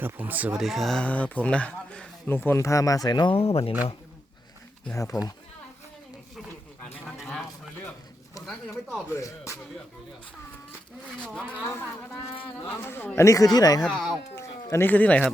ครับผมสวัสดีครับผมนะลุงพลพามาใส่นอวันนี้เนาะนะครับผมคนนั้นก็ยังไม่ตอบเลยอันนี้คือที่ไหนครับ อันนี้คือที่ไหนครับ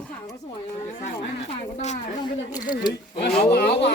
เอาเอาเอา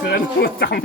เขินจำ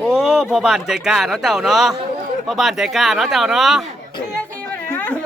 โอ้พ่อบ้านใจกล้าเนาะเจ้าเนาะพ่อบ้านใจกล้าเนาะเจ้าเนาะ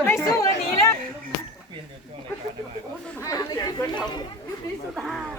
ไม่สู้อันนี้แล้ว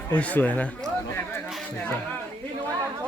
โอ้ยสวยนะ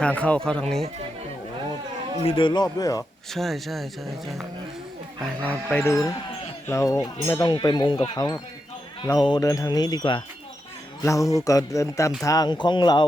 ทางเข้าเข้าทางนี้ มีเดินรอบด้วยเหรอ ใช่ใช่ใช่ใช่ไปเราไปดูนะเราไม่ต้องไปมุงกับเขาครับเราเดินทางนี้ดีกว่า เราก็เดินตามทางของเรา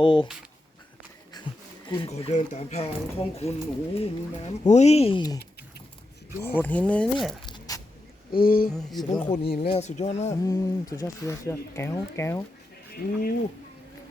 คุณขอเดินตามทางของคุณโอ้โหมีน้อุ้ยโคตรหินเลยเนี่ยำเอออยู่บนโขดหินแล้วสุดยอดมากอืมสุดยอดสุดยอดสุดยอดแก้วแก้วอู้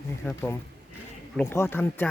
นี่ครับผม หลวงพ่อทันใจ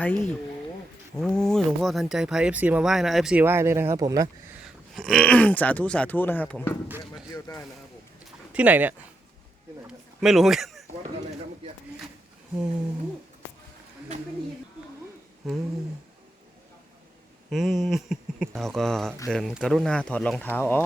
โอ้ยหลวงพ่อทันใจพาเอฟซีมาไหว้นะเอฟซีไหว้เลยนะครับผมนะ สาธุสาธุนะครับผม แวะมาเที่ยวได้นะครับผมที่ไหนเนี่ย ที่ไหนครับไม่รู้เหมือนกันวัดอะไรนะเมื่อกี้อืมอืมอืม เราก็เดินกรุณาถอดรองเท้า อ๋อ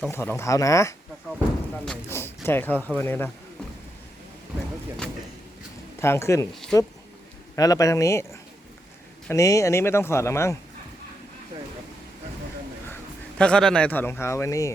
ต้องถอดรองเท้านะถ้าเข้าไปด้านในใช่ไหมใช่เข้าเข้าไปในนะแต่เขาเขียนว่าทางขึ้นปุ๊บ แล้วเราไปทางนี้ อันนี้อันนี้ไม่ต้องถอดหรอมั้ง ใช่ครับถ้าเข้าด้านในถ้าเข้าด้านในถอดรองเท้าไว้นี่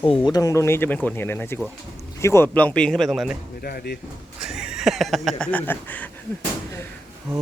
โอ้โหตรงตรงนี้จะเป็นโขดหินเลยนะจิโกะจิโกะลองปีนขึ้นไปตรงนั้นดิ ไม่ได้ดิอย่าดื้อดิ โอ้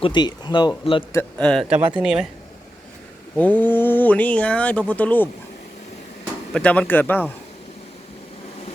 กุฏิเราเราจะเอ่อจำวัดที่นี่ไหมโอ้นี่ไงพระพุทธรูป ประจำวันเกิดเปล่า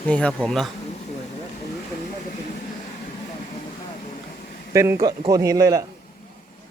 นี่ครับผมเนาะสวยนะอันนี้เป็นน่าจะเป็นตามธรรมชาติเลยนะครับเป็นก็โขดหินเลยล่ะ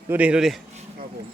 ดูดิ ดูดิครับผม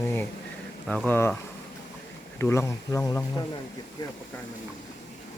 นี่เราก็ ดูล่องล่องล่องล่เจ้าองนางเก็บแก้วประกายมัน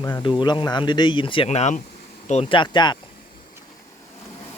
มาดูล่องน้ำได้ได้ยินเสียงน้ำโตนจากจาก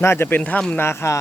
น่าจะเป็นถ้ำนาคา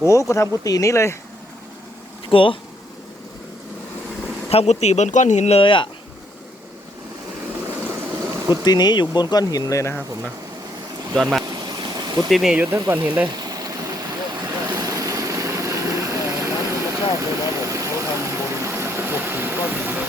โอ้ก็ทำกุฏินี้เลยโกทำกุฏิบนก้อนหินเลยอะ กุฏินี้อยู่บนก้อนหินเลยนะครับผมนะจอนมา กุฏินี้อยู่ทั้งก้อนหินเลยร้านธรรมชาติเลยนะผมเขาทำบนป กหินก้อนหินเลย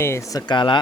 นี่สการะ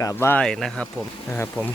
กราบไหว้นะครับผมนะครับผม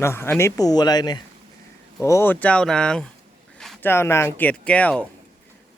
เนาะอันนี้ปูอะไรเนี่ย โอ้เจ้านาง เจ้านางเกตแก้ว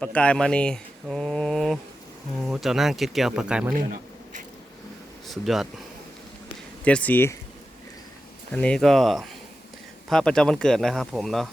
ประกายมณีโอ้โอ้เจ้านางเกตแก้วประกายมณีสุดยอด เจ็ดสี อันนี้ก็พระประจำวันเกิดนะครับผมเนาะ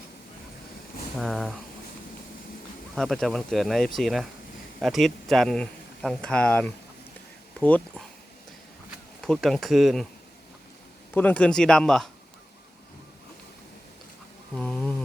อ่าพระประจำวันเกิดนะ FC นะ อาทิตย์จันทร์อังคาร พุธ พุธกลางคืน พุธกลางคืนสีดำป่ะอืม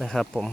นะครับผม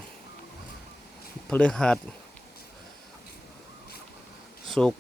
พฤหัสศุก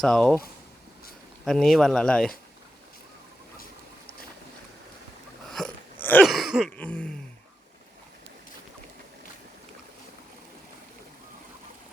เสาร์อันนี้วันอะไร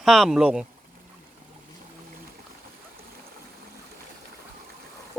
ห้ามลง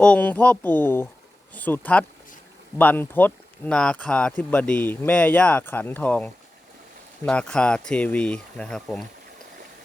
องค์พ่อปู่สุทัศน์บรรพตนาคาธิบดี แม่ย่าขันทอง นาคาเทวีนะครับผม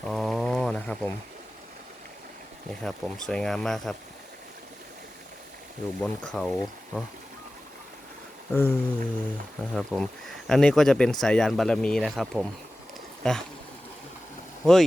อ๋อ นะครับผม นี่ครับผมสวยงามมากครับ อยู่บนเขาเนาะ เออนะครับผม อันนี้ก็จะเป็นสายยานบารมีนะครับผมนะเฮ้ย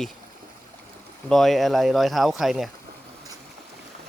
รอยอะไรรอยเท้าใครเนี่ย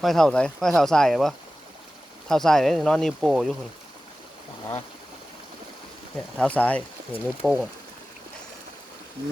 ห้อยเท้าไหนห้อยเท้าซ้ายปะเท้าซ้ายเนี่ยนอนนิ้วโป้อยู่คนอ่าเนี่ยเท้าซ้ายนี่นิ้วโป้งอื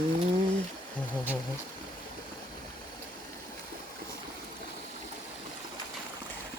ม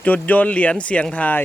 จุดโยนเหรียญเสียงทาย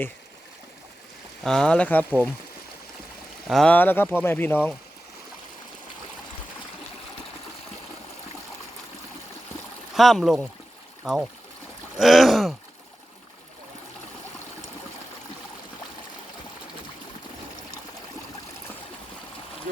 เอ๋อแล้วครับผมเอาแล้วครับพ่อแม่พี่น้อง ห้ามลง เอา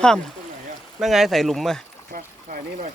ห้ามตรงไหนอะนั่นไงใส่หลุมมามาถ่ายนี่หน่อย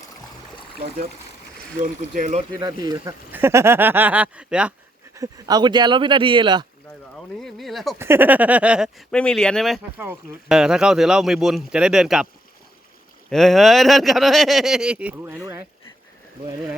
เราจะโยนกุญแจรถที่หน้าที่นะ เดี๋ยว เอากุญแจรถพินาทีเหรอ ได้แล้วเอานี้นี่แล้ว ไม่มีเหรียญใช่ไหม ถ้าเข้าคือเออถ้าเข้าถือเรามีบุญจะได้เดินกลับ เฮ้ยเฮ้ยเดินกลับเลยรู้ไหนรู้ไหนรู้ไหนรู้ไหน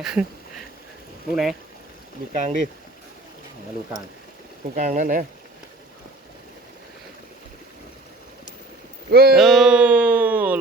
รู้ไหนดูกลางดิมาดูกลางตรงกลางนั่นนะเอ้ยโอ้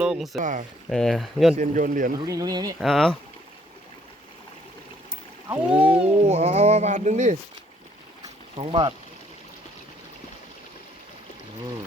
ลงสุดว่าเออโยนเซียนโยนเหรียญดูนี่ดูนี่ดูนี่เอาเอาเอาโอ้เอาเอาบาทหนึ่งดิสองบาท อืม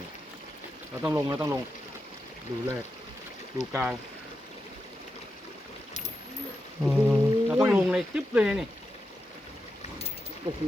เราต้องลงเราต้องลง ดูแรก ดูกลาง อืมเราต้องลงเลยจึ๊บเลยนี่ โอ้โห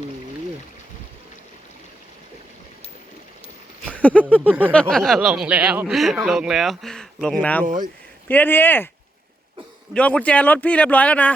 ลงแล้ว ลงแล้ว ลงน้ำ เรียบร้อยพี่อาทีโยนกุญแจรถพี่เรียบร้อยแล้วนะ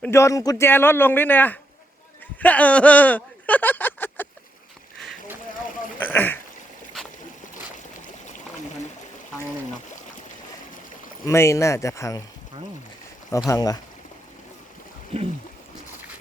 มันโยนกุญแจรถลงนี่เนี่ยเออ พังหนึ่งเนาะไม่น่าจะพังพังเอาพังเหรอะ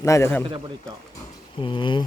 น่าจะทก็จะบริเจาะำอืม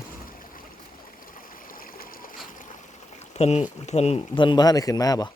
เพิ่นเพิ่นเพิ่นบ้านได้ขึ้นมาบ่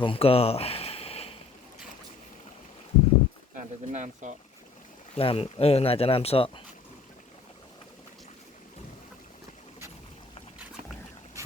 ผมก็อาจจะเป็นน้ำซอน้ำเออ น่าจะน้ำเซาะ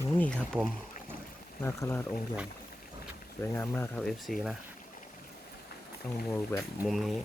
นี่ครับผมนาคราชองค์ใหญ่ สวยงามมากครับ FC นะ ต้องมองแบบมุมนี้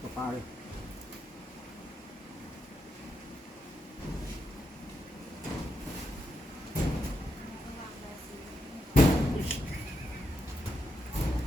ตัวปลาเลย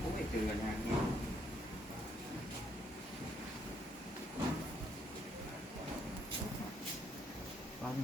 โอ้ยเจอกันอย่างนี้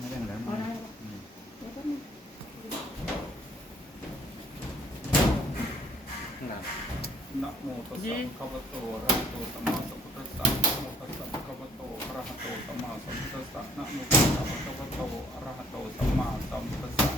ปลาที่ไม่ได้แล้วมั้งนะโมตัสสะภะคะวะโตอะระหะโตสัมมาสัมพุทธัสสะนะโมตัสสะภะคะวะโตอะระหะโตสัมมาสัมพุทธัสสะนะโมตัสสะภะคะวะโตอะระหะโตสัมมาสัมพุทธัสสะ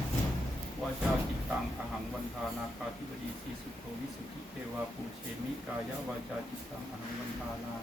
วาจาจิตตังอหังวันทานาคาธิบดีสีสุโธวิสุทธิเทวาปูเชมิกายะวาจาจิตตังอหังวันทานา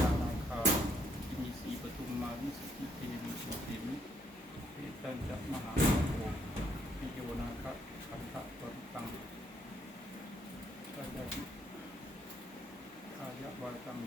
ญานาคา มิสีปทุมมาวิสุทธิเทวิสุเทมิเอตังจัมหาโภปิโยนาคะขันธะปริตังกายะจิตกายะวาจัง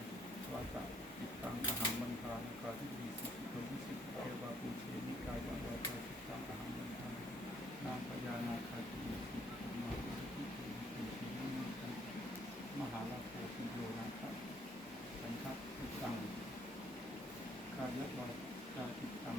วาจาจิตังอหังมันทานาคาทิดีสิทธิโตวิสิทธิเทวาปูเชนิกายะวาจาจิตังอหังมันทานนางพญานาคาทิดีสิทธิธรรมาวิสิทธิเทวิปูเชนิมหาลาโภปิโยนาคะสันทัจิตตัง กายะวาจาจิตตัง